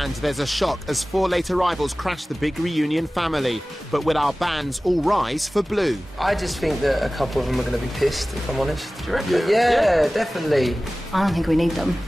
And there's a shock as four late arrivals crash the big reunion family. But will our bands all rise for Blue? I just think that a couple of them are going to be pissed, if I'm honest. Do you reckon? Yeah, yeah, definitely. I don't think we need them.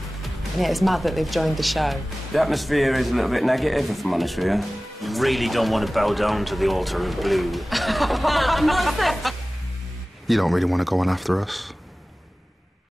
Yeah, it's mad that they've joined the show. The atmosphere is a little bit negative, if I'm honest with you. Really don't want to bow down to the altar of blue. You don't really want to go on after us.